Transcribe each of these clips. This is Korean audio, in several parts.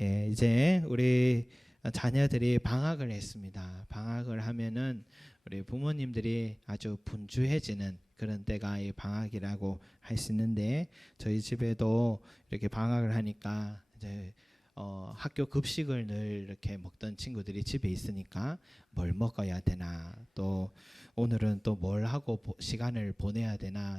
예, 이제 우리 자녀들이 방학을 했습니다. 방학을 하면은 우리 부모님들이 아주 분주해지는 그런 때가 이 방학이라고 할 수 있는데 저희 집에도 이렇게 방학을 하니까 이제 어, 학교 급식을 늘 이렇게 먹던 친구들이 집에 있으니까 뭘 먹어야 되나 또 오늘은 또 뭘 하고 보- 시간을 보내야 되나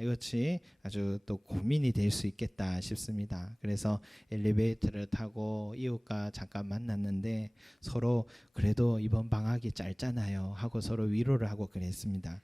이것이 아주 또 고민이 될 수 있겠다 싶습니다. 그래서 엘리베이터를 타고 이웃과 잠깐 만났는데 서로 그래도 이번 방학이 짧잖아요 하고 서로 위로를 하고 그랬습니다.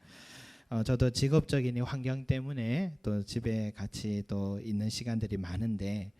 어, 저도 직업적인 이 환경 때문에 또 집에 같이 또 있는 시간들이 많은데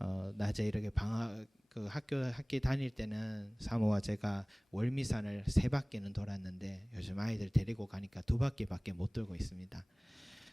어, 낮에 이렇게 방학 그 학교 학기 다닐 때는 사모와 제가 월미산을 세 바퀴는 돌았는데 요즘 아이들 데리고 가니까 두 바퀴밖에 못 돌고 있습니다.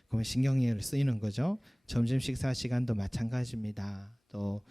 그러면 신경이 쓰이는 거죠. 점심 식사 시간도 마찬가지입니다. 또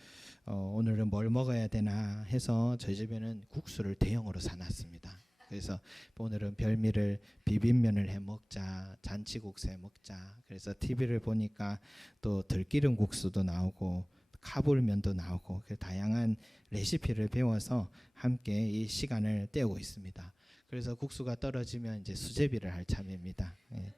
어, 오늘은 뭘 먹어야 되나 해서 저희 집에는 국수를 대용으로 사놨습니다. 그래서 오늘은 별미를 비빔면을 해 먹자, 잔치국수 해 먹자. 그래서 TV를 보니까 또 들기름 국수도 나오고 카불 면도 나오고 그 다양한 레시피를 배워서 함께 이 시간을 때우고 있습니다. 그래서 국수가 떨어지면 이제 수제비를 할 참입니다. 예,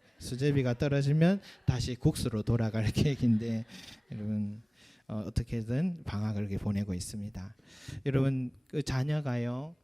수제비가 떨어지면 다시 국수로 돌아갈 계획인데 여러분 어, 어떻게든 방학을 이렇게 보내고 있습니다. 여러분 그 자녀가요.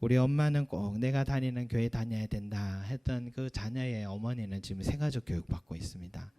우리 엄마는 꼭 내가 다니는 교회 다녀야 된다 했던 그 자녀의 어머니는 지금 생가족 교육 받고 있습니다.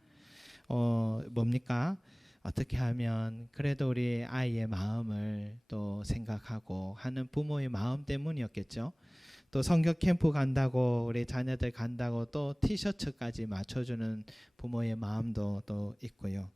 어 뭡니까? 어떻게 하면 그래도 우리 아이의 마음을 또 생각하고 하는 부모의 마음 때문이었겠죠. 또 성격 캠프 간다고 우리 자녀들 간다고 또 티셔츠까지 맞춰주는 부모의 마음도 또 있고요.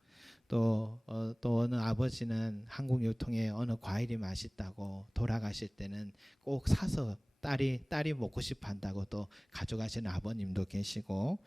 또, 어, 또 어느 아버지는 한국 유통의 어느 과일이 맛있다고 돌아가실 때는 꼭 사서 딸이 딸이 먹고 싶어 한다고 또 가져가시는 아버님도 계시고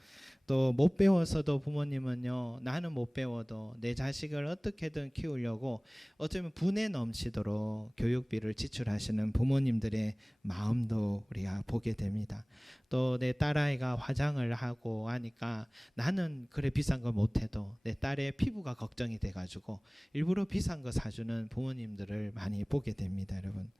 또 못 배워서도 부모님은요 나는 못 배워도 내 자식을 어떻게든 키우려고 어쩌면 분에 넘치도록 교육비를 지출하시는 부모님들의 마음도 우리가 보게 됩니다. 또 내 딸아이가 화장을 하고 하니까 나는 그래 비싼 거 못해도 내 딸의 피부가 걱정이 돼가지고 일부러 비싼 거 사주는 부모님들을 많이 보게 됩니다, 여러분.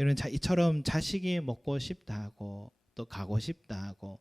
여러분 자, 이처럼 자식이 먹고 싶다 하고 또 가고 싶다 하고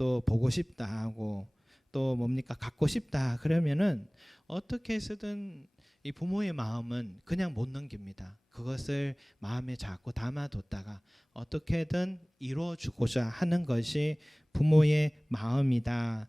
또 보고 싶다 하고 또 뭡니까 갖고 싶다 그러면은 어떻게 해서든 이 부모의 마음은 그냥 못 넘깁니다. 그것을 마음에 자꾸 담아뒀다가 어떻게든 이루어주고자 하는 것이 부모의 마음이다.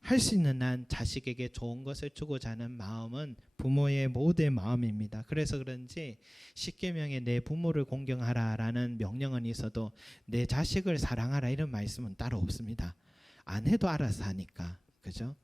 할 수 있는 한 자식에게 좋은 것을 주고자 하는 마음은 부모의 모두의 마음입니다. 그래서 그런지 십계명에 내 부모를 공경하라라는 명령은 있어도 내 자식을 사랑하라 이런 말씀은 따로 없습니다. 안 해도 알아서 하니까 그죠?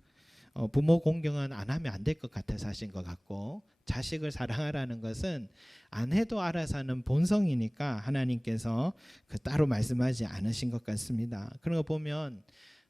어, 부모 공경은 안 하면 안 될 것 같아서 하신 것 같고 자식을 사랑하라는 것은 안 해도 알아서 하는 본성이니까 하나님께서 그 따로 말씀하지 않으신 것 같습니다. 그런 거 보면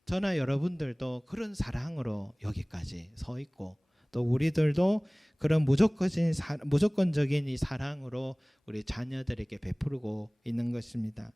저나 여러분들도 그런 사랑으로 여기까지 서 있고 또 우리들도 그런 무조건적인, 사, 무조건적인 이 사랑으로 우리 자녀들에게 베푸고 있는 것입니다.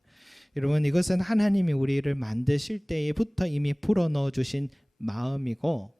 여러분 이것은 하나님이 우리를 만드실 때부터 이미 불어넣어 주신 마음이고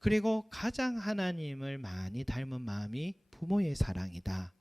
그리고 가장 하나님을 많이 닮은 마음이 부모의 사랑이다.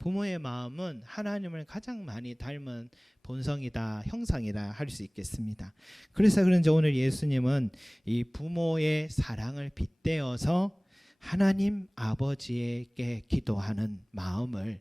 부모의 마음은 하나님을 가장 많이 닮은 본성이다, 형상이다 할 수 있겠습니다. 그래서 그런지 오늘 예수님은 이 부모의 사랑을 빗대어서 하나님 아버지에게 기도하는 마음을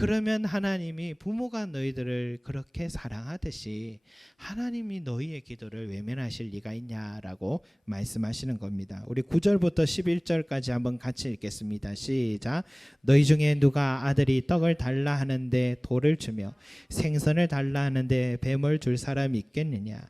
그러면 하나님이 부모가 너희들을 그렇게 사랑하듯이 하나님이 너희의 기도를 외면하실 리가 있냐라고 말씀하시는 겁니다. 우리 9절부터 11절까지 한번 같이 읽겠습니다. 시작. 너희 중에 누가 아들이 떡을 달라 하는데 돌을 주며 생선을 달라 하는데 뱀을 줄 사람이 있겠느냐?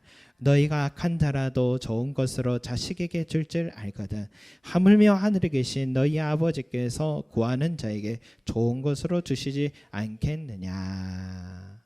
너희가 악한 자라도 좋은 것으로 자식에게 줄 줄 알거든. 하물며 하늘에 계신 너희 아버지께서 구하는 자에게 좋은 것으로 주시지 않겠느냐.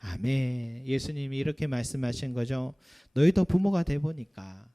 아멘. 예수님이 이렇게 말씀하신 거죠. 너희도 부모가 돼 보니까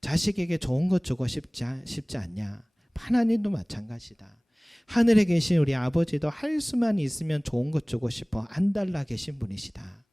자식에게 좋은 것 주고 싶지, 않- 싶지 않냐. 하나님도 마찬가지다. 하늘에 계신 우리 아버지도 할 수만 있으면 좋은 것 주고 싶어 안 달라 계신 분이시다.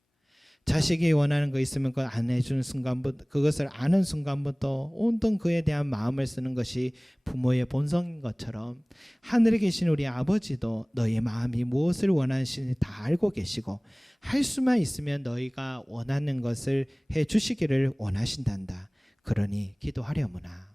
자식이 원하는 거 있으면 그걸 안 해주는 순간부터 그것을 아는 순간부터 온통 그에 대한 마음을 쓰는 것이 부모의 본성인 것처럼 하늘에 계신 우리 아버지도 너의 마음이 무엇을 원하시는지 다 알고 계시고 할 수만 있으면 너희가 원하는 것을 해 주시기를 원하신단다. 그러니 기도하려무나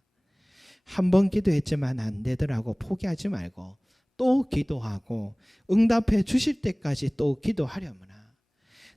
한 번 기도했지만 안 되더라고 포기하지 말고 또 기도하고 응답해 주실 때까지 또 기도하려무나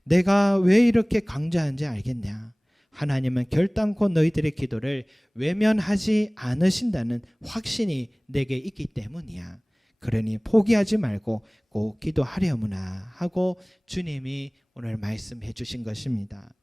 내가 왜 이렇게 강조하는지 알겠냐? 하나님은 결단코 너희들의 기도를 외면하지 않으신다는 확신이 내게 있기 때문이야. 그러니 포기하지 말고 꼭 기도하려무나 하고 주님이 오늘 말씀해 주신 것입니다.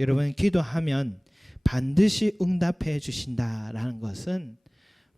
여러분 기도하면 반드시 응답해 주신다라는 것은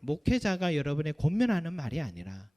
목회자가 여러분의 권면하는 말이 아니라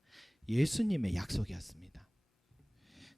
예수님의 약속이었습니다.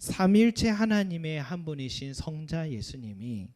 삼일체 하나님의 한 분이신 성자 예수님이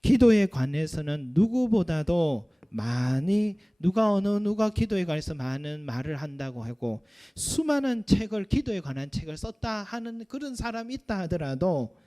기도에 관해서는 누구보다도 많이 누가 어느 누가 기도에 관해서 많은 말을 한다고 하고 수많은 책을 기도에 관한 책을 썼다 하는 그런 사람이 있다 하더라도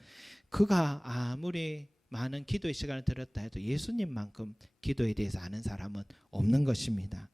그가 아무리 많은 기도의 시간을 들었다 해도 예수님만큼 기도에 대해서 아는 사람은 없는 것입니다.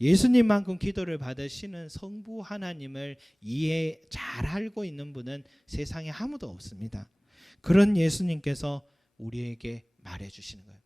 예수님만큼 기도를 받으시는 성부 하나님을 이해 잘 알고 있는 분은 세상에 아무도 없습니다. 그런 예수님께서 우리에게 말해 주시는 거예요.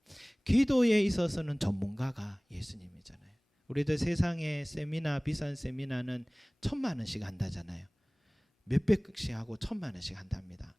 기도에 있어서는 전문가가 예수님이잖아요. 우리들 세상에 세미나 비싼 세미나는 천만 원씩 한다잖아요. 몇백씩 하고 천만 원씩 한답니다.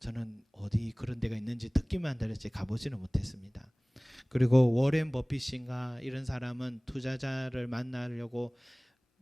저는 어디 그런 데가 있는지 듣기만 들었지 가보지는 못했습니다. 그리고 워렌 버핏인가 이런 사람은 투자자를 만나려고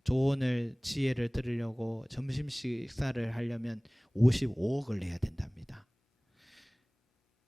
조언을 지혜를 들으려고 점심 식사를 하려면 55억을 내야 된답니다.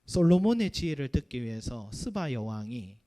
솔로몬의 지혜를 듣기 위해서 스바 여왕이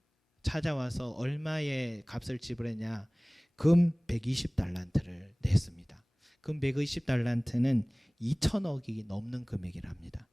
찾아와서 얼마의 값을 지불했냐? 금 120달란트를 냈습니다. 금 120달란트는 2천억이 넘는 금액이랍니다.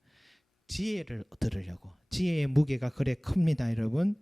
지혜를 들으려고 지혜의 무게가 그래 큽니다, 여러분.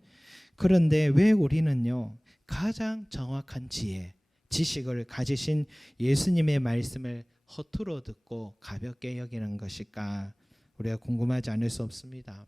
그런데 왜 우리는요 가장 정확한 지혜, 지식을 가지신 예수님의 말씀을 허투루 듣고 가볍게 여기는 것일까? 우리가 궁금하지 않을 수 없습니다.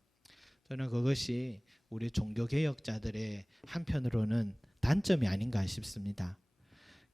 저는 그것이 우리 종교 개혁자들의 한편으로는 단점이 아닌가 싶습니다.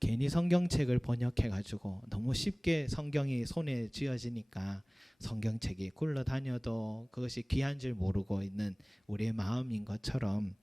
괜히 성경책을 번역해 가지고 너무 쉽게 성경이 손에 쥐어지니까 성경책이 굴러다녀도 그것이 귀한 줄 모르고 있는 우리의 마음인 것처럼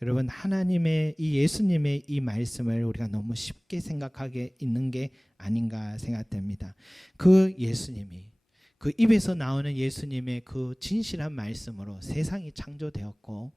여러분 하나님의 이 예수님의 이 말씀을 우리가 너무 쉽게 생각하게 있는 게 아닌가 생각됩니다. 그 예수님이 그 입에서 나오는 예수님의 그 진실한 말씀으로 세상이 창조되었고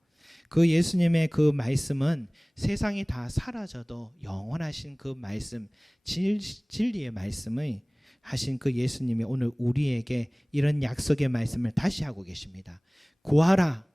그 예수님의 그 말씀은 세상이 다 사라져도 영원하신 그 말씀 진, 진리의 말씀의 하신 그 예수님이 오늘 우리에게 이런 약속의 말씀을 다시 하고 계십니다. 구하라.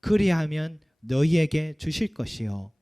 그리하면 너희에게 주실 것이요.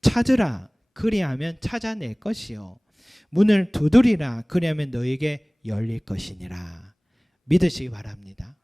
찾으라. 그리하면 찾아낼 것이요. 문을 두드리라. 그리하면 너희에게 열릴 것이니라. 믿으시기 바랍니다.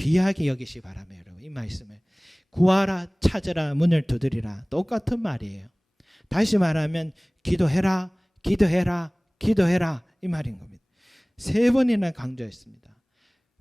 귀하게 여기시 바라며 여러분 이 말씀을 구하라 찾으라 문을 두드리라 똑같은 말이에요. 다시 말하면 기도해라 기도해라 기도해라 이 말인 겁니다. 세 번이나 강조했습니다.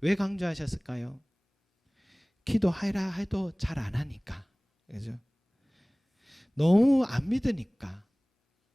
왜 강조하셨을까요? 기도하라 해도 잘 안 하니까. 그죠? 너무 안 믿으니까.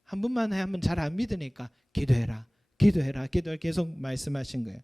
한 번만 하면 잘 안 믿으니까 기도해라. 기도해라. 기도를 계속 말씀하신 거예요.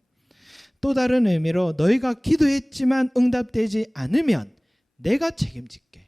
또 다른 의미로 너희가 기도했지만 응답되지 않으면 내가 책임질게.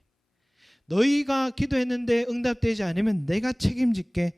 너희가 기도했는데 응답되지 않으면 내가 책임질게.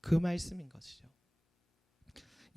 그 말씀인 것이죠.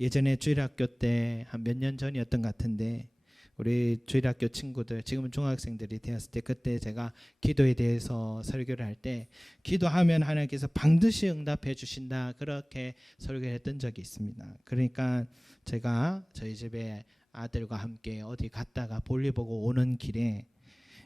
예전에 주일학교 때 한 몇 년 전이었던 것 같은데 우리 주일학교 친구들 지금은 중학생들이 되었을 때 그때 제가 기도에 대해서 설교를 할 때 기도하면 하나님께서 반드시 응답해 주신다 그렇게 설교를 했던 적이 있습니다. 그러니까 제가 저희 집에 아들과 함께 어디 갔다가 볼일 보고 오는 길에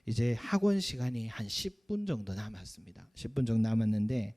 이제 학원 시간이 한 10분 정도 남았습니다. 10분 정도 남았는데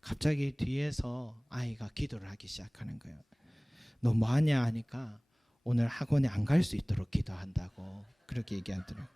갑자기 뒤에서 아이가 기도를 하기 시작하는 거예요. 너 뭐하냐 하니까 오늘 학원에 안 갈 수 있도록 기도한다고 그렇게 얘기하더라고요.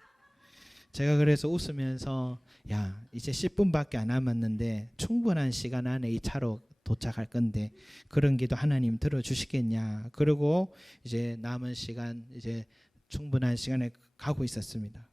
제가 그래서 웃으면서 야 이제 10분밖에 안 남았는데 충분한 시간 안에 이 차로 도착할 건데 그런 기도 하나님 들어주시겠냐 그리고 이제 남은 시간 이제 충분한 시간에 가고 있었습니다.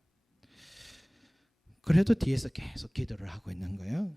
그래도 뒤에서 계속 기도를 하고 있는 거예요.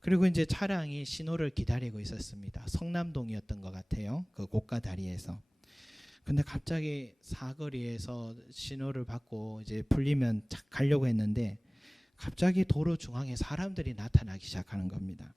그리고 이제 차량이 신호를 기다리고 있었습니다. 성남동이었던 것 같아요. 그 고가 다리에서. 근데 갑자기 사거리에서 신호를 받고 이제 풀리면 착 가려고 했는데 갑자기 도로 중앙에 사람들이 나타나기 시작하는 겁니다.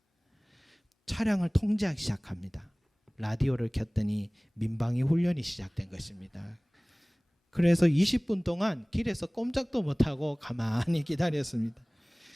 차량을 통제하기 시작합니다. 라디오를 켰더니 민방위 훈련이 시작된 것입니다. 그래서 20분 동안 길에서 꼼짝도 못하고 가만히 기다렸습니다.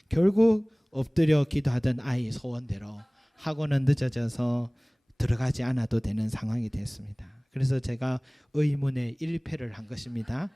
결국 엎드려 기도하던 아이 소원대로 학원은 늦어져서 들어가지 않아도 되는 상황이 됐습니다. 그래서 제가 의문의 일패를 한 것입니다.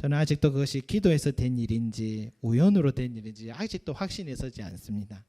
저는 아직도 그것이 기도해서 된 일인지 우연으로 된 일인지 아직도 확신이 서지 않습니다.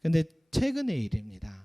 근데 최근의 일입니다.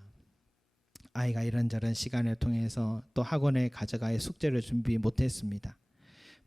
아이가 이런저런 시간을 통해서 또 학원에 가져가야 숙제를 준비 못했습니다.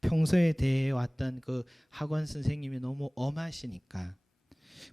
평소에 대해 왔던 그 학원 선생님이 너무 엄하시니까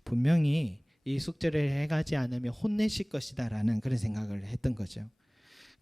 분명히 이 숙제를 해가지 않으면 혼내실 것이다라는 그런 생각을 했던 거죠.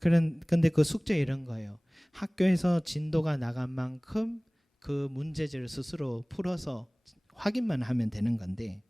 그런 근데 그 숙제 이런 거예요. 학교에서 진도가 나간 만큼 그 문제지를 스스로 풀어서 확인만 하면 되는 건데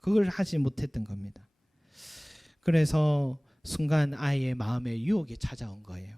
그걸 하지 못했던 겁니다. 그래서 순간 아이의 마음에 유혹이 찾아온 거예요.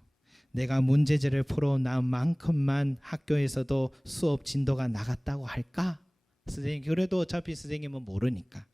내가 문제지를 풀어난 만큼만 학교에서도 수업 진도가 나갔다고 할까? 선생님 그래도 어차피 선생님은 모르니까.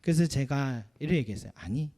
그래서 제가 이렇게 얘기했어요. 아니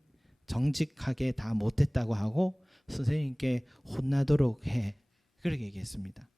정직하게 다 못했다고 하고 선생님께 혼나도록 해. 그렇게 얘기했습니다.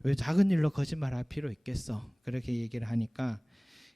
왜 작은 일로 거짓말할 필요 있겠어? 그렇게 얘기를 하니까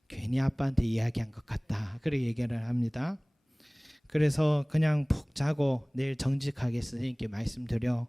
괜히 아빠한테 이야기한 것 같다. 그렇게 얘기를 합니다. 그래서 그냥 푹 자고 내일 정직하게 선생님께 말씀드려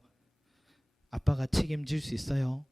아빠가 책임질 수 있어요.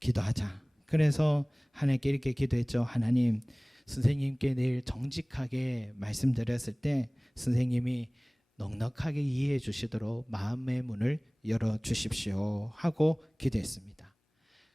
기도하자. 그래서 하나님께 이렇게 기도했죠. 하나님, 선생님께 내일 정직하게 말씀드렸을 때 선생님이 넉넉하게 이해해 주시도록 마음의 문을 열어 주십시오 하고 기도했습니다.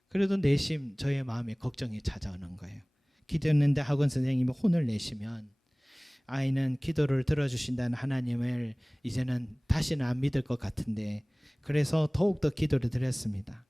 그래도 내심 저의 마음에 걱정이 찾아오는 거예요. 기도했는데 학원 선생님이 혼을 내시면 아이는 기도를 들어주신다는 하나님을 이제는 다시는 안 믿을 것 같은데 그래서 더욱더 기도를 드렸습니다.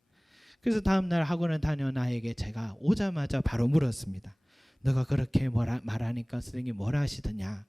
그래서 다음날 학원을 다녀온 아이에게 제가 오자마자 바로 물었습니다. 너가 그렇게 뭐라, 말하니까 선생님 뭐라 하시더냐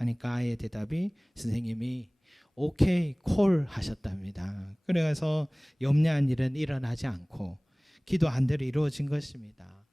하니까 아이의 대답이 선생님이 오케이 콜 하셨답니다. 그래서 염려한 일은 일어나지 않고 기도한 대로 이루어진 것입니다.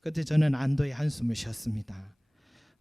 그때 저는 안도의 한숨을 쉬었습니다.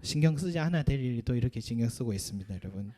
신경 쓰지 않아 될 일도 이렇게 신경 쓰고 있습니다, 여러분.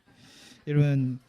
여러분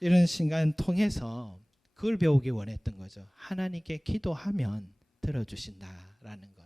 이런 시간 통해서 그걸 배우기 원했던 거죠. 하나님께 기도하면 들어주신다라는 것.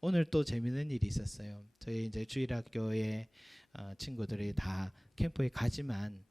오늘 또 재밌는 일이 있었어요. 저희 이제 주일학교의 어, 친구들이 다 캠프에 가지만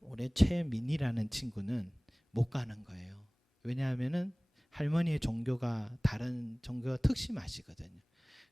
올해 최민이라는 친구는 못 가는 거예요. 왜냐하면은 할머니의 종교가 다른 종교가 특심하시거든요.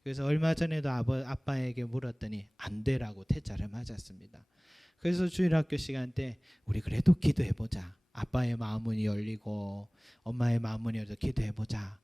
그래서 얼마 전에도 아버, 아빠에게 물었더니 안 되라고 퇴짜를 맞았습니다. 그래서 주일학교 시간 때 우리 그래도 기도해 보자. 아빠의 마음문이 열리고 엄마의 마음문이 열려 기도해 보자.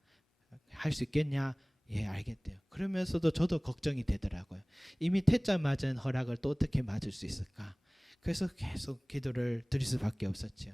할 수 있겠냐? 예, 알겠대요. 그러면서도 저도 걱정이 되더라고요. 이미 퇴짜 맞은 허락을 또 어떻게 맞을 수 있을까? 그래서 계속 기도를 드릴 수밖에 없었죠.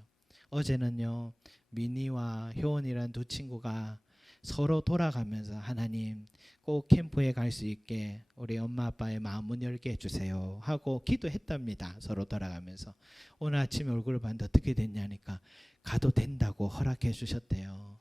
어제는요, 미니와 효원이란 두 친구가 서로 돌아가면서 하나님 꼭 캠프에 갈 수 있게 우리 엄마 아빠의 마음문 열게 해주세요 하고 기도했답니다. 서로 돌아가면서 오늘 아침에 얼굴을 봤는데 어떻게 됐냐니까 가도 된다고 허락해 주셨대요.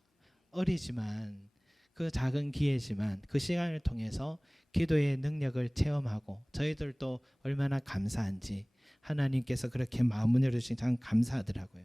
어리지만 그 작은 기회지만 그 시간을 통해서 기도의 능력을 체험하고 저희들도 얼마나 감사한지 하나님께서 그렇게 마음을 열어주신 참 감사하더라고요.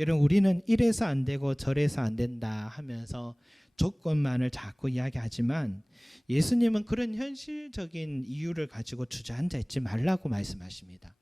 여러분 우리는 이래서 안 되고 저래서 안 된다 하면서 조건만을 자꾸 이야기하지만 예수님은 그런 현실적인 이유를 가지고 주저앉아 있지 말라고 말씀하십니다.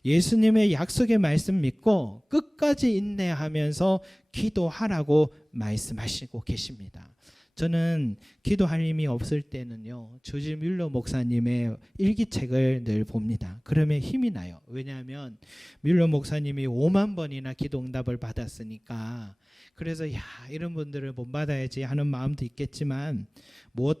예수님의 약속의 말씀 믿고 끝까지 인내하면서 기도하라고 말씀하시고 계십니다. 저는 기도할 힘이 없을 때는요 조지 뮬러 목사님의 일기책을 늘 봅니다. 그러면 힘이 나요. 왜냐하면 뮬러 목사님이 5만 번이나 기도 응답을 받았으니까 그래서 야 이런 분들을 못 받아야지 하는 마음도 있겠지만 무엇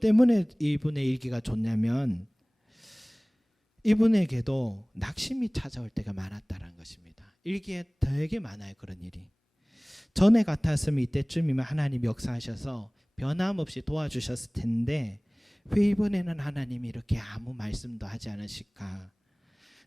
때문에 이분의 일기가 좋냐면 이분에게도 낙심이 찾아올 때가 많았다는 것입니다. 일기에 되게 많아요 그런 일이. 전에 같았으면 이때쯤이면 하나님 역사하셔서 변함없이 도와주셨을 텐데 왜 이번에는 하나님이 이렇게 아무 말씀도 하지 않으실까?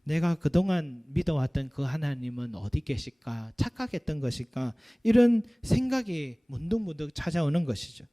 내가 그동안 믿어왔던 그 하나님은 어디 계실까? 착각했던 것일까? 이런 생각이 문득문득 찾아오는 것이죠.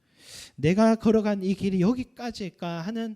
내가 걸어간 이 길이 여기까지일까 하는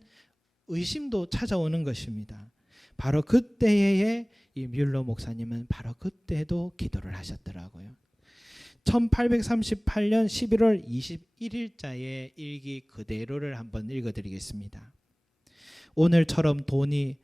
의심도 찾아오는 것입니다. 바로 그때에 이 뮬러 목사님은 바로 그때도 기도를 하셨더라고요. 1838년 11월 21일자의 일기 그대로를 한번 읽어드리겠습니다. 오늘처럼 돈이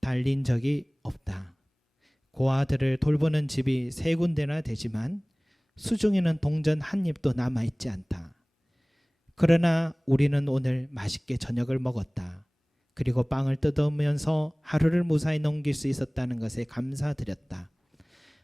달린 적이 없다. 고아들을 돌보는 집이 세 군데나 되지만 수중에는 동전 한 입도 남아 있지 않다. 그러나 우리는 오늘 맛있게 저녁을 먹었다. 그리고 빵을 뜯으면서 하루를 무사히 넘길 수 있었다는 것에 감사드렸다.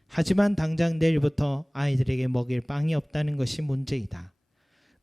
하지만 당장 내일부터 아이들에게 먹일 빵이 없다는 것이 문제이다.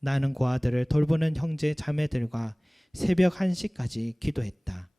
나는 고아들을 돌보는 형제 자매들과 새벽 1시까지 기도했다.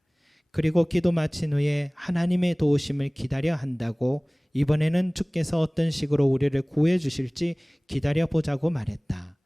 그리고 기도 마친 후에 하나님의 도우심을 기다려 한다고 이번에는 주께서 어떤 식으로 우리를 구해 주실지 기다려 보자고 말했다.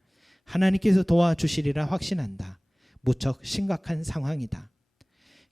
하나님께서 도와주시리라 확신한다. 무척 심각한 상황이다.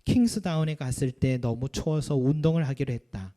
킹스다운에 갔을 때 너무 추워서 운동을 하기로 했다.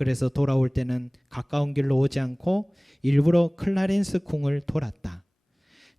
그래서 돌아올 때는 가까운 길로 오지 않고 일부러 클라렌스 궁을 돌았다.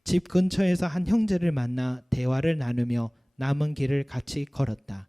집 근처에서 한 형제를 만나 대화를 나누며 남은 길을 같이 걸었다.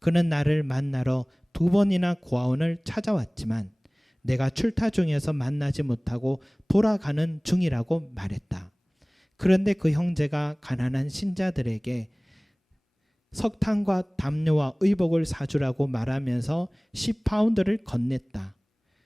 그는 나를 만나러 두 번이나 고아원을 찾아왔지만 내가 출타 중이어서 만나지 못하고 돌아가는 중이라고 말했다. 그런데 그 형제가 가난한 신자들에게 석탄과 담요와 의복을 사주라고 말하면서 10파운드를 건넸다.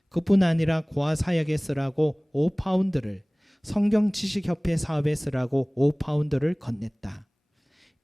그뿐 아니라 고아 사역에 쓰라고 5파운드를 성경 지식 협회 사업에 쓰라고 5파운드를 건넸다.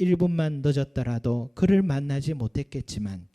1분만 늦었더라도 그를 만나지 못했겠지만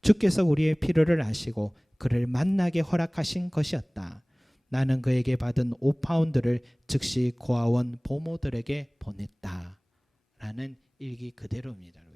주께서 우리의 필요를 아시고 그를 만나게 허락하신 것이었다. 나는 그에게 받은 5파운드를 즉시 고아원 보모들에게 보냈다. 라는 일기 그대로입니다.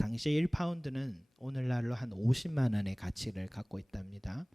당시 1파운드는 오늘날로 한 50만 원의 가치를 갖고 있답니다.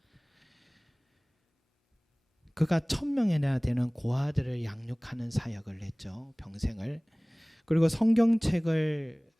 그가 천명이나 되는 고아들을 양육하는 사역을 했죠. 평생을. 그리고 성경책을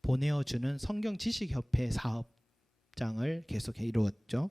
보내어 주는 성경 지식 협회 사업장을 계속 이루었죠.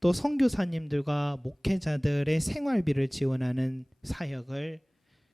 또 선교사님들과 목회자들의 생활비를 지원하는 사역을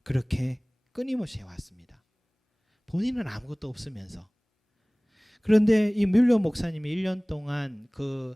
그렇게 끊임없이 해왔습니다. 본인은 아무것도 없으면서 그런데 이 뮬러 목사님이 1년 동안 그,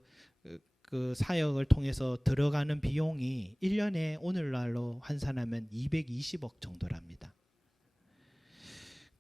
그 사역을 통해서 들어가는 비용이 1년에 오늘날로 환산하면 220억 정도랍니다.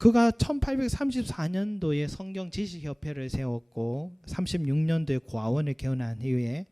그가 1834년도에 성경 지식협회를 세웠고 36년도에 고아원을 개원한 이후에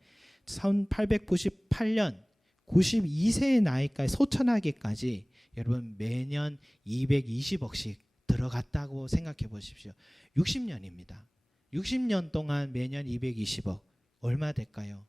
1898년 92세의 나이까지 소천하기까지 여러분 매년 220억씩 들어갔다고 생각해 보십시오. 60년입니다. 60년 동안 매년 220억 얼마 될까요?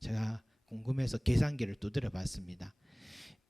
제가 궁금해서 계산기를 두드려 봤습니다.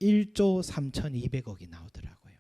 1조 3,200억이 나오더라고요.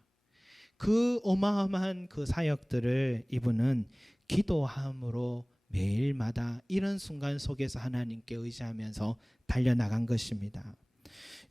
그 어마어마한 그 사역들을 이분은 기도함으로 매일마다 이런 순간 속에서 하나님께 의지하면서 달려나간 것입니다.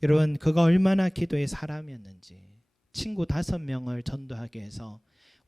여러분 그가 얼마나 기도의 사람이었는지 친구 다섯 명을 전도하기 위해서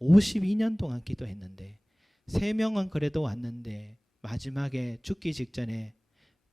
52년 동안 기도했는데 세 명은 그래도 왔는데 마지막에 죽기 직전에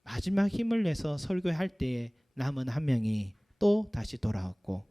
마지막 힘을 내서 설교할 때에 남은 한 명이 또 다시 돌아왔고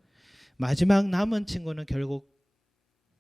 마지막 남은 친구는 결국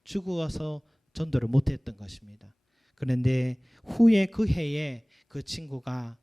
죽어서 전도를 못했던 것입니다. 그런데 후에 그 해에 그 친구가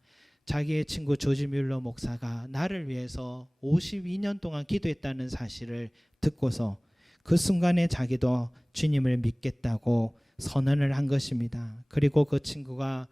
자기의 친구 조지 뮬러 목사가 나를 위해서 52년 동안 기도했다는 사실을 듣고서 그 순간에 자기도 주님을 믿겠다고 선언을 한 것입니다. 그리고 그 친구가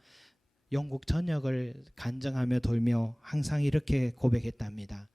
영국 전역을 간증하며 돌며 항상 이렇게 고백했답니다.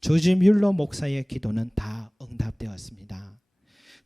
조지 뮬러 목사의 기도는 다 응답되었습니다.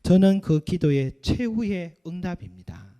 저는 그 기도의 최후의 응답입니다.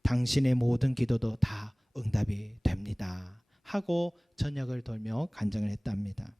당신의 모든 기도도 다 응답이 됩니다. 하고 전역을 돌며 간증을 했답니다.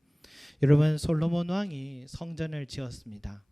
여러분 솔로몬 왕이 성전을 지었습니다.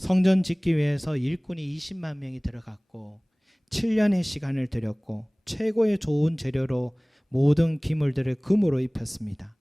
성전 짓기 위해서 일꾼이 20만 명이 들어갔고 7년의 시간을 들였고 최고의 좋은 재료로 모든 기물들을 금으로 입혔습니다.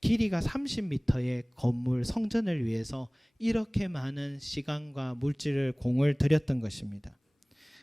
길이가 30m의 건물 성전을 위해서 이렇게 많은 시간과 물질을 공을 들였던 것입니다.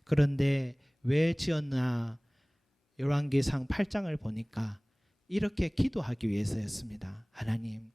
그런데 왜 지었나 열왕기상 8장을 보니까 이렇게 기도하기 위해서였습니다. 하나님,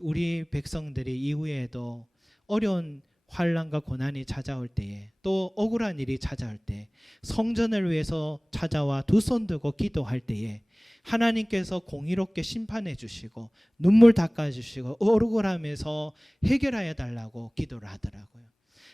우리 백성들이 이후에도 어려운 환란과 고난이 찾아올 때에 또 억울한 일이 찾아올 때 성전을 위해서 찾아와 두 손 들고 기도할 때에 하나님께서 공의롭게 심판해 주시고 눈물 닦아 주시고 억울함에서 해결하여 달라고 기도를 하더라고요.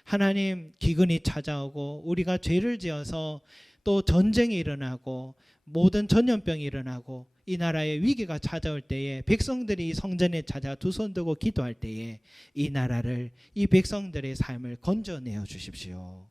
하나님 기근이 찾아오고 우리가 죄를 지어서 또 전쟁이 일어나고 모든 전염병이 일어나고 이 나라에 위기가 찾아올 때에 백성들이 이 성전에 찾아 두 손 들고 기도할 때에 이 나라를 이 백성들의 삶을 건져내어 주십시오.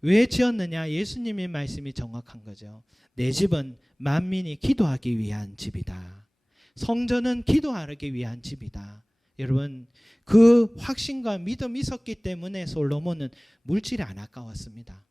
왜 지었느냐? 예수님의 말씀이 정확한 거죠. 내 집은 만민이 기도하기 위한 집이다. 성전은 기도하기 위한 집이다. 여러분 그 확신과 믿음이 있었기 때문에 솔로몬은 물질이 안 아까웠습니다.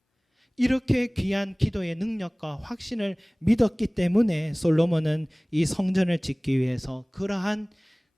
이렇게 귀한 기도의 능력과 확신을 믿었기 때문에 솔로몬은 이 성전을 짓기 위해서 그러한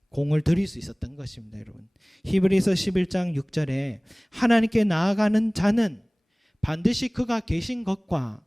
공을 들일 수 있었던 것입니다, 여러분. 히브리서 11장 6절에 하나님께 나아가는 자는 반드시 그가 계신 것과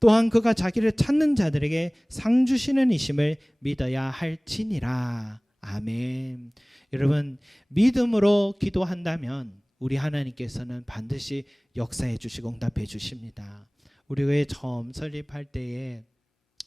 또한 그가 자기를 찾는 자들에게 상 주시는 이심을 믿어야 할지니라. 아멘. 여러분, 믿음으로 기도한다면 우리 하나님께서는 반드시 역사해 주시고 응답해 주십니다. 우리 교회 처음 설립할 때에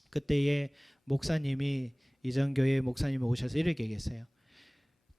그때에 목사님이 이전 교회 목사님이 오셔서 이렇게 얘기했어요.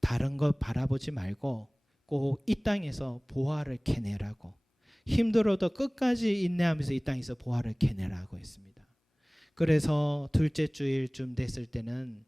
다른 것 바라보지 말고 꼭 이 땅에서 보화를 캐내라고 힘들어도 끝까지 인내하면서 이 땅에서 보화를 캐내라고 했습니다. 그래서 둘째 주일쯤 됐을 때는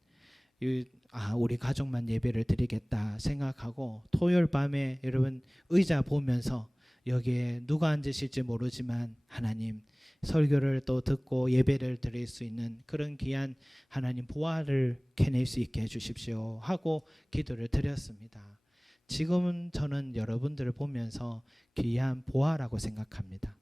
이- 아 우리 가족만 예배를 드리겠다 생각하고 토요일 밤에 여러분 의자 보면서 여기에 누가 앉으실지 모르지만 하나님 설교를 또 듣고 예배를 드릴 수 있는 그런 귀한 하나님 보화를 캐낼 수 있게 해주십시오 하고 기도를 드렸습니다. 지금은 저는 여러분들을 보면서 귀한 보화라고 생각합니다.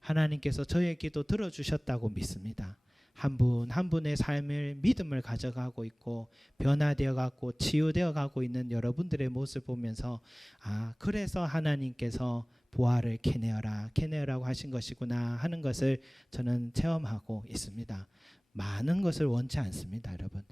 하나님께서 저의 기도 들어주셨다고 믿습니다. 한 분 한 분의 삶을 믿음을 가져가고 있고 변화되어 가고 치유되어 가고 있는 여러분들의 모습을 보면서 아 그래서 하나님께서 보화를 캐내어라 캐내어라고 하신 것이구나 하는 것을 저는 체험하고 있습니다. 많은 것을 원치 않습니다, 여러분.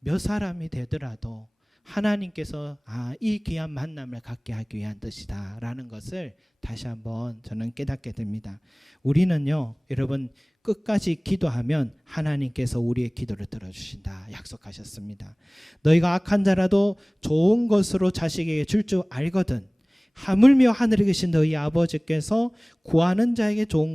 몇 사람이 되더라도 하나님께서 아, 이 귀한 만남을 갖게 하기 위한 뜻이다라는 것을 다시 한번 저는 깨닫게 됩니다. 우리는요, 여러분 끝까지 기도하면 하나님께서 우리의 기도를 들어주신다 약속하셨습니다. 너희가 악한 자라도 좋은 것으로 자식에게 줄 줄 알거든. 하물며 하늘에 계신 너희 아버지께서 구하는 자에게 좋은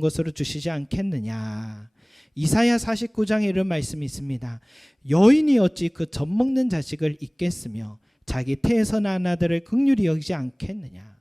것으로 주시지 않겠느냐. 이사야 49장에 이런 말씀이 있습니다. 여인이 어찌 그 젖 먹는 자식을 잊겠으며 자기 태에서 난 아들을 극률이 여기지 않겠느냐.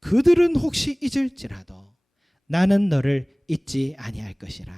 그들은 혹시 잊을지라도 나는 너를 잊지 아니할 것이라.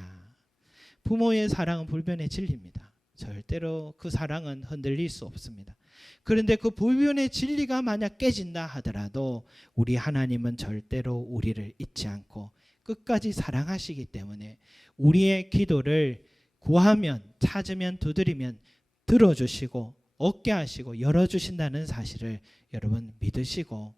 부모의 사랑은 불변의 진리입니다. 절대로 그 사랑은 흔들릴 수 없습니다. 그런데 그 불변의 진리가 만약 깨진다 하더라도 우리 하나님은 절대로 우리를 잊지 않고 끝까지 사랑하시기 때문에 우리의 기도를 구하면 찾으면 두드리면 들어주시고 얻게 하시고 열어주신다는 사실을 여러분 믿으시고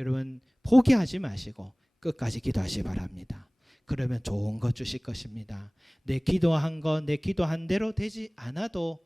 여러분 포기하지 마시고 끝까지 기도하시 기 바랍니다. 그러면 좋은 것 주실 것입니다. 내 기도한 거, 내 기도한 대로 되지 않아도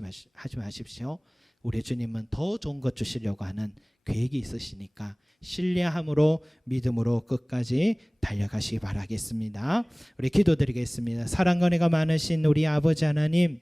마시, 하지 마십시오. 우리 주님은 더 좋은 것 주시려고 하는 계획이 있으시니까 신뢰함으로 믿음으로 끝까지 달려가시기 바라겠습니다. 우리 기도드리겠습니다. 사랑과 은혜가 많으신 우리 아버지 하나님,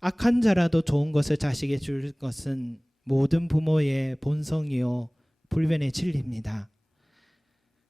악한 자라도 좋은 것을 자식에게 줄 것은 모든 부모의 본성이요 불변의 진리입니다.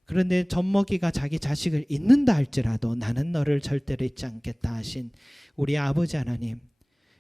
그런데 젖먹이가 자기 자식을 잊는다 할지라도 나는 너를 절대로 잊지 않겠다 하신 우리 아버지 하나님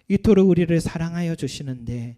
이토록 우리를 사랑하여 주시는데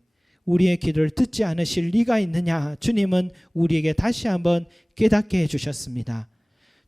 우리의 기도를 듣지 않으실 리가 있느냐? 주님은 우리에게 다시 한번 깨닫게 해주셨습니다.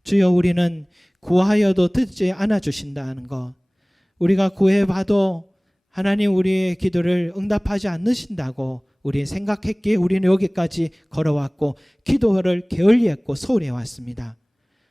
주여 우리는 구하여도 듣지 않아 주신다는 것. 우리가 구해봐도 하나님 우리의 기도를 응답하지 않으신다고 우리 생각했기에 우리는 여기까지 걸어왔고 기도를 게을리했고 소홀해 왔습니다.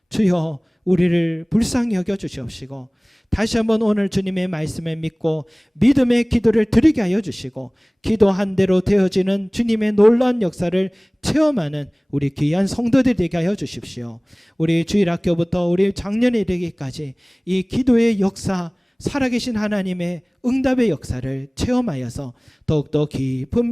주여 우리를 불쌍히 여겨 주시옵시고 다시 한번 오늘 주님의 말씀을 믿고 믿음의 기도를 드리게 하여 주시고 기도한 대로 되어지는 주님의 놀라운 역사를 체험하는 우리 귀한 성도들이 되게 하여 주십시오. 우리 주일학교부터 우리 작년에 이르기까지 이 기도의 역사 살아계신 하나님의 응답의 역사를 체험하여서 더욱더 깊은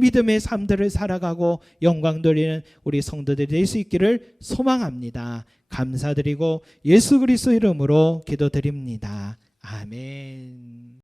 믿음의 삶들을 살아가고 영광 돌리는 우리 성도들이 될 수 있기를 소망합니다. 감사드리고 예수 그리스도 이름으로 기도드립니다. 아멘.